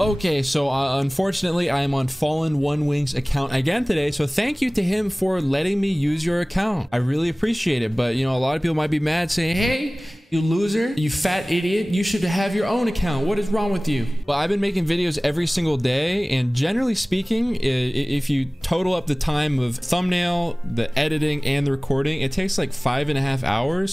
Okay, so uh, unfortunately, I am on Fallen One Wings account again today. So thank you to him for letting me use your account. I really appreciate it. But, you know, a lot of people might be mad saying, hey, you loser, you fat idiot, you should have your own account. What is wrong with you? Well, I've been making videos every single day, and generally speaking, if you total up the time of thumbnail, the editing, and the recording, it takes like five and a half hours.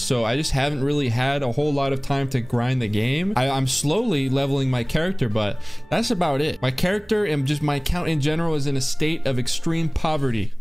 So I just haven't really had a whole lot of time to grind the game. I, am slowly leveling my character, but that's about it. My character and just my account in general is in a state of extreme poverty.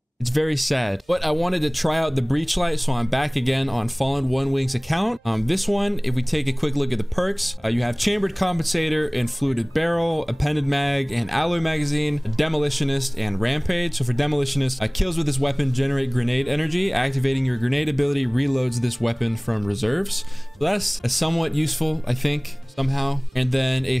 It's very sad. But I wanted to try out the Breachlight, so I'm back again on Fallen One Wings account. Um, this one, if we take a quick look at the perks, uh, you have chambered compensator and fluted barrel, appended mag and alloy magazine, demolitionist and rampage. So for demolitionist, uh, kills with this weapon generate grenade energy. Activating your grenade ability reloads this weapon from reserves. So that's somewhat useful, I think somehow. And then a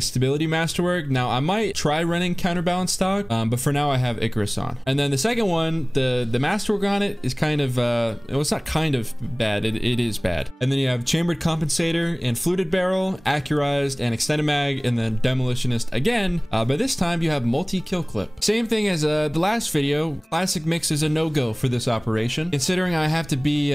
stability masterwork. Now I might try running counterbalance stock, um, but for now I have Icarus on. And then the second one, the, the masterwork on it is kind of, uh, well, it's not kind of bad. It, it is bad. And then you have chambered compensator and fluted barrel, accurized and extended mag, and then demolitionist again. Uh, but this time you have multi-kill clip. Same thing as uh, the last video. Classic mix is a no-go for this operation. Considering I have to be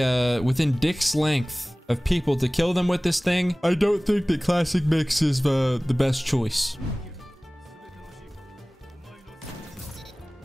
uh, within Dick's length of people to kill them with this thing, I don't think that Classic Mix is uh, the best choice.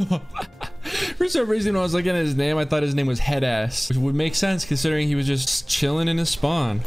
For some reason, when I was looking at his name, I thought his name was Headass, which would make sense considering he was just chilling in his spawn.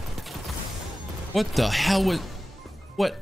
What the hell was... What?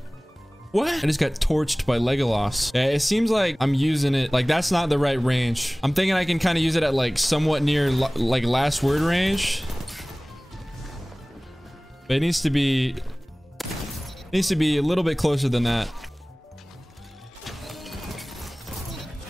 What? I just got torched by Legolas. Yeah, it seems like I'm using it, like that's not the right range. I'm thinking I can kind of use it at like somewhat near like last word range. But it needs to be needs to be a little bit closer than that.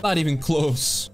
Not even close.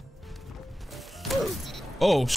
Oh,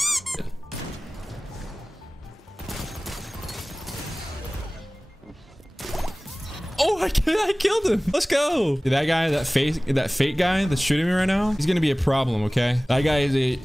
Oh, I, I killed him. Let's go. That guy, that fake, that fate guy that's shooting me right now, he's gonna be a problem. Okay, that guy is a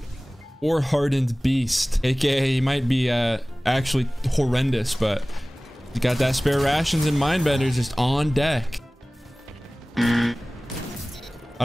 war-hardened beast, aka he might be uh, actually horrendous, but you got that spare rations and mindbenders just on deck. I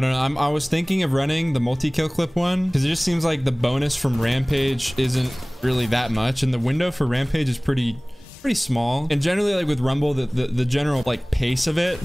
don't know. I'm, i was thinking of running the multi-kill clip one because it just seems like the bonus from Rampage isn't really that much. And the window for Rampage is pretty, pretty small. And generally like with Rumble, the, the, the general like pace of it,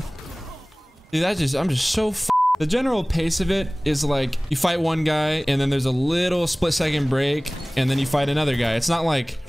dude, that just, I'm just so the general pace of it is like you fight one guy and then there's a little split second break and then you fight another guy. It's not like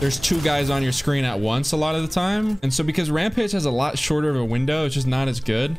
there's two guys on your screen at once a lot of the time. And so because Rampage has a lot shorter of a window, it's just not as good.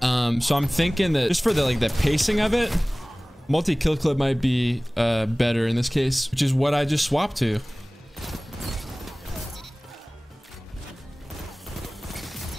Um, so I'm thinking that just for the like the pacing of it, multi-kill clip might be uh, better in this case, which is what I just swapped to.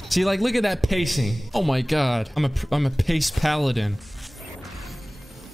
See, like, look at that pacing. Oh my god. I'm a, I'm a pace paladin.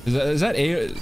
Is that, is that a...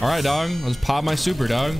All right, dog. Let's pop my super, dog.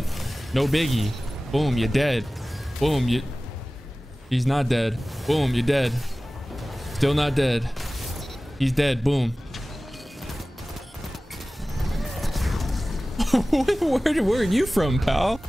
No biggie. Boom, you're dead. Boom, you... He's not dead. Boom, you're dead. Still not dead. He's dead. Boom. where, where, are you from, pal?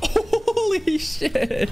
Holy shit.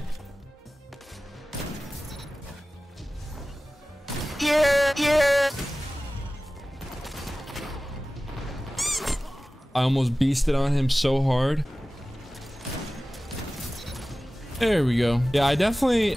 I almost beasted on him so hard. There we go. Yeah, I definitely...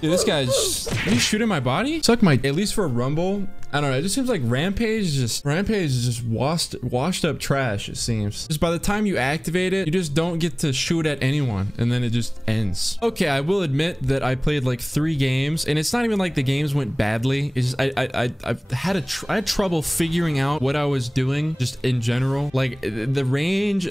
Dude, this guy's... You shooting my body? Suck my... At least for a rumble, I don't know. It just seems like Rampage is just Rampage is just washed washed up trash. It seems. Just by the time you activate it, you just don't get to shoot at anyone, and then it just ends. Okay, I will admit that I played like three games, and it's not even like the games went badly. It's just, I I I I've had a I had trouble figuring out what I was doing just in general. Like the range,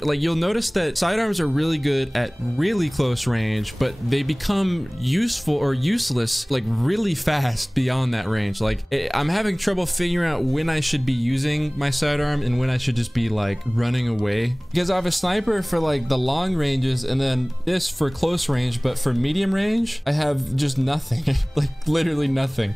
like you'll notice that sidearms are really good at really close range, but they become useful or useless like really fast beyond that range. Like eh, I'm having trouble trouble figuring out when I should be using my sidearm and when I should just be like running away. Because I have a sniper for like the long ranges and then this for close range, but for medium range, I have just nothing. like literally nothing.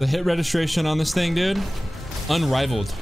The hit registration on this thing, dude. unrivaled.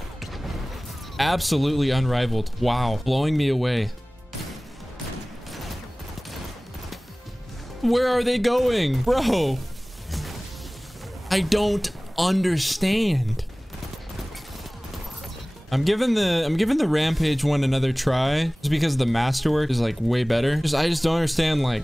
Absolutely unrivaled. Wow. Blowing me away. Where are they going? Bro. I don't understand. I'm giving the I'm giving the rampage one another try just because the masterwork is like way better. Just I just don't understand like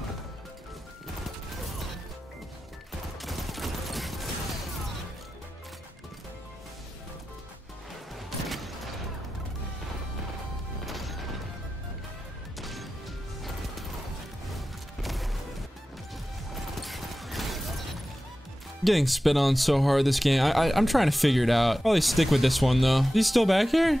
getting spit on so hard this game. I, I, am trying to figure it out. Probably stick with this one though. He's still back here?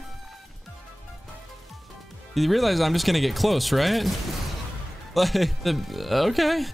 You realize I'm just gonna get close, right? Like, okay.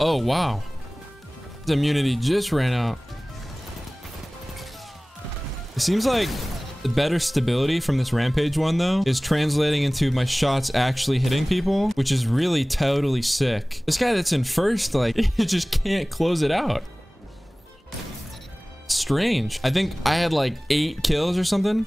Oh, wow. His immunity just ran out. It seems like the better stability from this rampage one though is translating into my shots actually hitting people, which is really totally sick. This guy that's in first, like, he just can't close it out. Strange. I think I had like eight kills or something.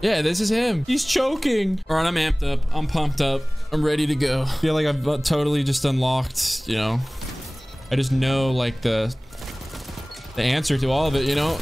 Yeah, this is him. He's choking. All right, I'm amped up. I'm pumped up. I'm ready to go. feel like I've uh, totally just unlocked, you know, I just know like the the answer to all of it, you know?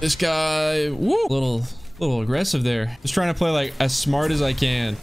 This guy, woo, little, little aggressive there. Just trying to play like as smart as I can.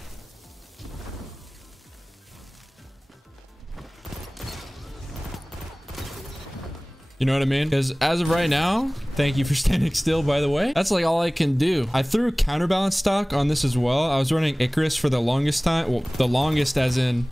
You know what I mean? Because as of right now, thank you for standing still, by the way. That's like all I can do. I threw counterbalance stock on this as well. I was running Icarus for the longest time. Well, the longest as in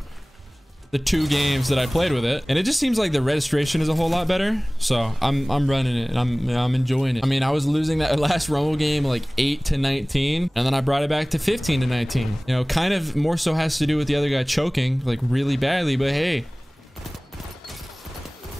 the two games that I played with it. And it just seems like the registration is a whole lot better. So I'm, I'm running it and I'm, I'm enjoying it. I mean, I was losing that last Rumble game like 8 to 19 and then I brought it back to 15 to 19. You know, kind of more so has to do with the other guy choking like really badly, but hey,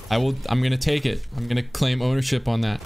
I will, I'm going to take it. I'm going to claim ownership on that.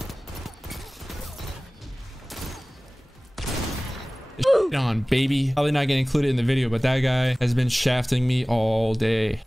Baby. Probably not getting included in the video, but that guy has been shafting me all day.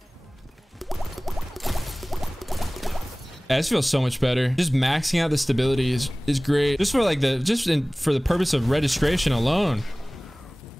Yeah, this feels so much better. Just maxing out the stability is, is great. Just for like the, just in, for the purpose of registration alone.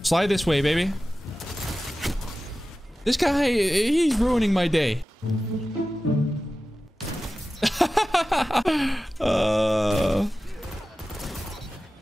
Slide this way, baby. This guy, he's ruining my day. uh...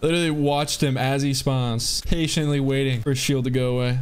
Literally watched him as he spawns, patiently waiting for shield to go away.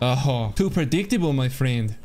Oh, too predictable, my friend.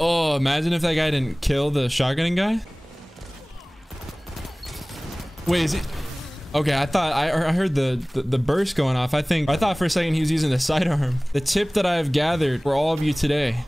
Oh, imagine if that guy didn't kill the shotgunning guy. Wait, is it? Okay, I thought I, I heard the, the, the burst going off. I think I thought for a second he was using the sidearm. The tip that I have gathered for all of you today,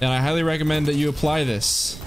and I highly recommend that you apply this.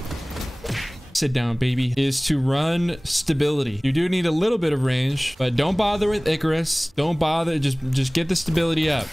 Sit down, baby. Is to run stability. You do need a little bit of range, but don't bother with Icarus. Don't bother. Just just get the stability up.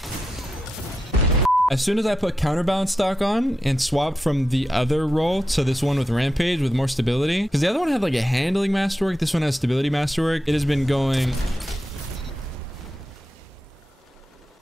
As soon as I put counterbalance stock on and swapped from the other roll to this one with rampage with more stability, because the other one had like a handling masterwork, this one has stability masterwork. It has been going.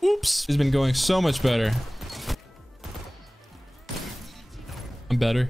Oops. It's been going so much better. I'm better.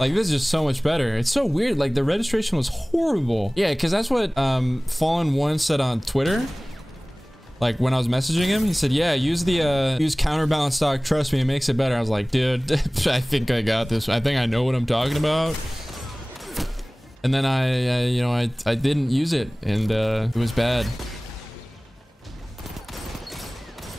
Like this is just so much better. It's so weird. Like the registration was horrible. Yeah, because that's what um, Fallen One said on Twitter like when I was messaging him, he said, yeah, use the, uh, use counterbalance stock. Trust me, it makes it better. I was like, dude, I think I got this. I think I know what I'm talking about. And then I, I you know, I, I didn't use it and, uh, it was bad.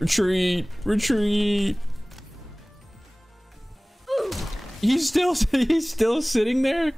Retreat, retreat. He's still, he's still sitting there.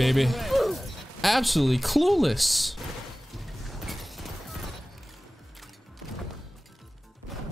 Baby. Absolutely clueless.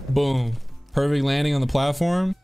Boom. Perfect landing on the platform.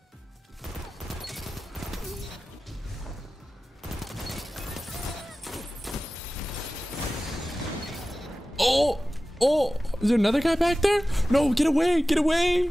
Oh, oh, is there another guy back there? No, get away, get away.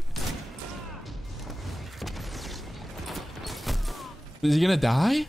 Is he gonna die?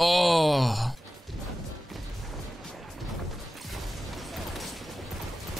Oh.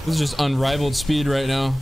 This is just unrivaled speed right now.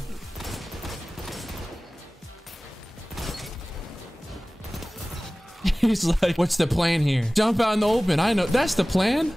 He's like, what's the plan here? Jump out in the open. I know. That's the plan.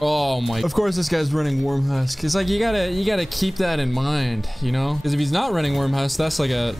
Oh my. Of course this guy's running Wormhusk. It's like you gotta you gotta keep that in mind, you know? Because if he's not running Wormhusk, that's like a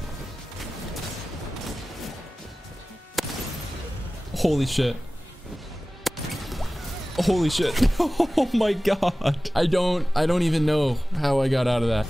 Holy shit. Holy shit. Oh my god. I don't I don't even know how I got out of that.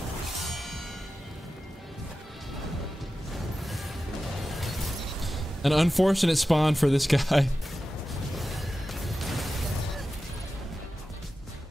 An unfortunate spawn for this guy.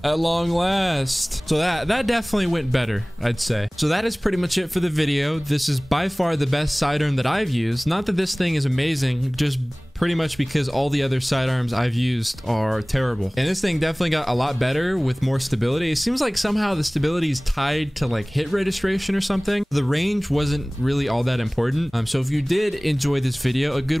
at long last. So that that definitely went better, I'd say. So that is pretty much it for the video. This is by far the best sidearm that I've used. Not that this thing is amazing, just pretty much because all the other sidearms I've used are terrible. And this thing definitely got a lot better with more stability. It seems like somehow the stability is tied to like hit registration or something. The range wasn't really all that important. Um, so if you did enjoy this video, a good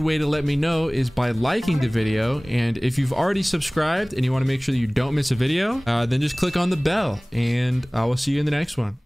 way to let me know is by liking the video. And if you've already subscribed and you want to make sure that you don't miss a video, uh, then just click on the bell and I will see you in the next one.